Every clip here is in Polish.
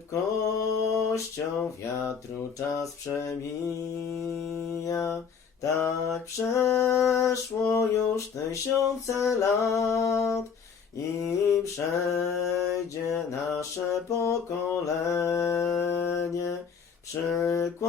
Szybkością wiatru czas przemija, tak przeszło już tysiące lat i przejdzie nasze pokolenie. Przykładem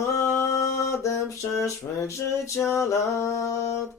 przeszłych życia lat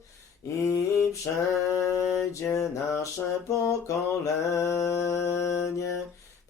i przejdzie nasze pokolenie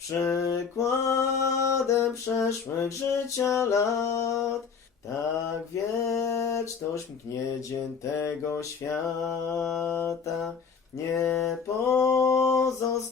przykładem przeszłych życia lat. Tak wieczność mknie dzień tego świata, nie pozostanie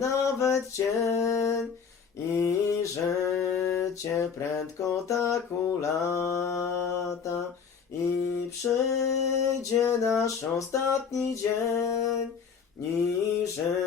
nawet cień i życie prędko tak ulata i przyjdzie nasz ostatni dzień i życie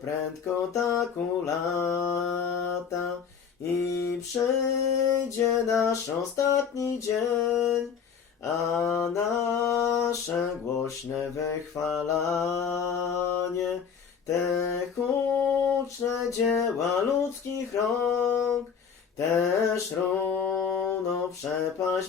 prędko tak ulata i przyjdzie nasz ostatni dzień a nasze głośne wychwalanie te huczne dzieła ludzkich rąk też runą przepaść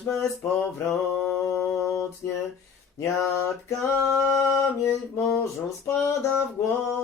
bezpowrotnie. Jak kamień w morzu spada w głąb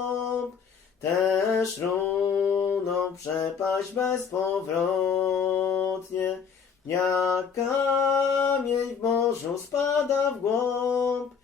też runą przepaść bezpowrotnie. Jak kamień w morzu spada w głąb,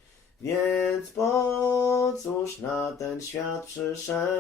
więc po cóż na ten świat przyszedłeś,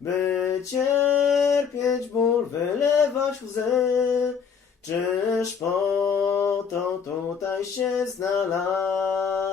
by cierpieć ból, wylewać łzy? Czyż po to tutaj się znalazłeś,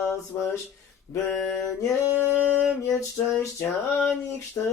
by nie mieć szczęścia ani chrzty?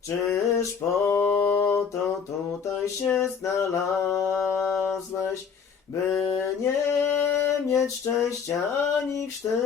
Czyż po to tutaj się znalazłeś, by nie mieć szczęścia ani chrzty?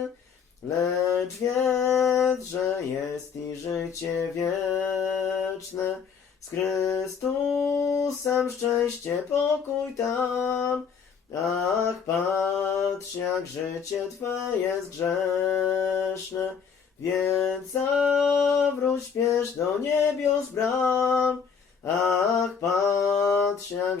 Lecz wiedz, że jest i życie wieczne, z Chrystusem szczęście, pokój tam. Ach, patrz, jak życie Twe jest grzeszne, więc zawróć śpiesz do niebios bram. Ach, patrz, jak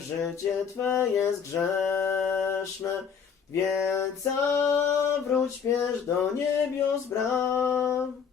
życie Twe jest grzeszne, więc zawróć śpiesz do niebios bram.